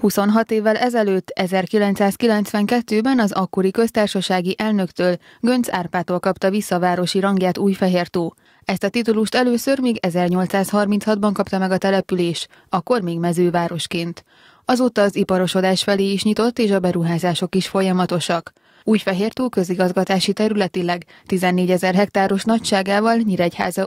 26 évvel ezelőtt, 1992-ben az akkori köztársasági elnöktől, Gönc Árpától kapta vissza városi rangját Újfehértó. Ezt a titulust először még 1836-ban kapta meg a település, akkor még mezővárosként. Azóta az iparosodás felé is nyitott, és a beruházások is folyamatosak. Újfehértó közigazgatási területileg 14 ezer hektáros nagyságával Nyíregyháza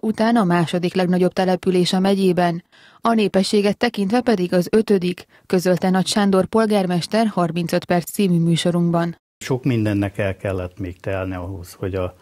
után a második legnagyobb település a megyében. A népességet tekintve pedig az ötödik, közölte Nagy Sándor polgármester 35 perc című műsorunkban. Sok mindennek el kellett még telni ahhoz, hogy a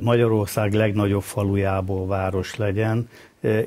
Magyarország legnagyobb falujából város legyen.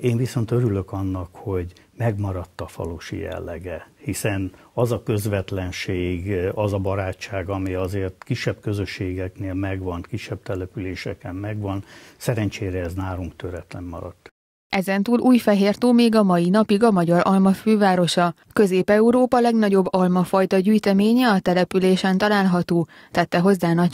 Én viszont örülök annak, hogy megmaradt a falusi jellege, hiszen az a közvetlenség, az a barátság, ami azért kisebb közösségeknél megvan, kisebb településeken megvan, szerencsére ez nálunk töretlen maradt. Ezentúl Újfehértó még a mai napig a magyar alma fővárosa. Közép-Európa legnagyobb almafajta gyűjteménye a településen található, tette hozzá Nagy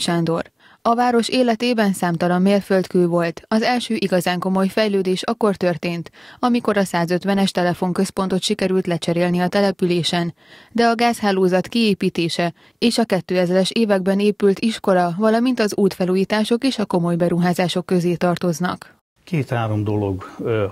Sándor. A város életében számtalan mérföldkő volt. Az első igazán komoly fejlődés akkor történt, amikor a 150-es telefonközpontot sikerült lecserélni a településen, de a gázhálózat kiépítése és a 2000-es években épült iskola, valamint az útfelújítások is a komoly beruházások közé tartoznak. Két-három dolog,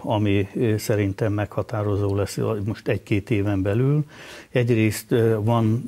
ami szerintem meghatározó lesz most egy-két éven belül. Egyrészt van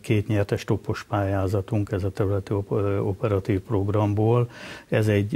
két nyertes topos pályázatunk, ez a területi operatív programból. Ez egy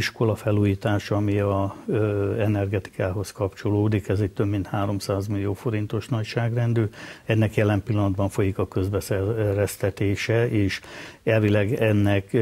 iskola felújítás, ami a energetikához kapcsolódik, ez egy több mint 300 millió forintos nagyságrendű. Ennek jelen pillanatban folyik a közbeszereztetése, és elvileg ennek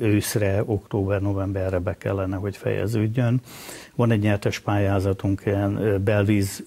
őszre, október-novemberre be kellene, hogy fejeződjön. Van egy nyertes pályázatunk ilyen belvíz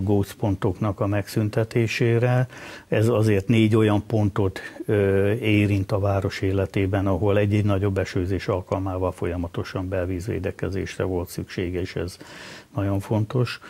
gócpontoknak a megszüntetésére. Ez azért négy olyan pontot érint a város életében, ahol egy-egy nagyobb esőzés alkalmával folyamatosan belvízvédekezésre volt szüksége, és ez nagyon fontos.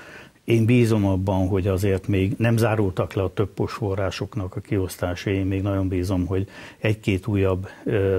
Én bízom abban, hogy azért még nem zárultak le a többos forrásoknak a kiosztása. Én még nagyon bízom, hogy egy-két újabb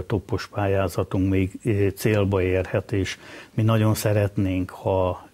toppos pályázatunk még célba érhet, és mi nagyon szeretnénk, ha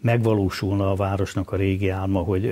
megvalósulna a városnak a régi álma, hogy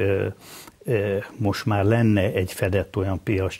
most már lenne egy fedett olyan piac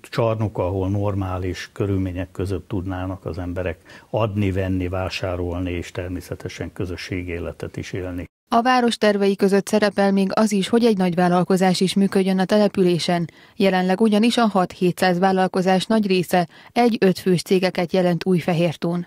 csarnok, ahol normális körülmények között tudnának az emberek adni, venni, vásárolni, és természetesen közösségéletet is élni. A város tervei között szerepel még az is, hogy egy nagy vállalkozás is működjön a településen. Jelenleg ugyanis a 6-700 vállalkozás nagy része egy ötfős cégeket jelent Újfehértón.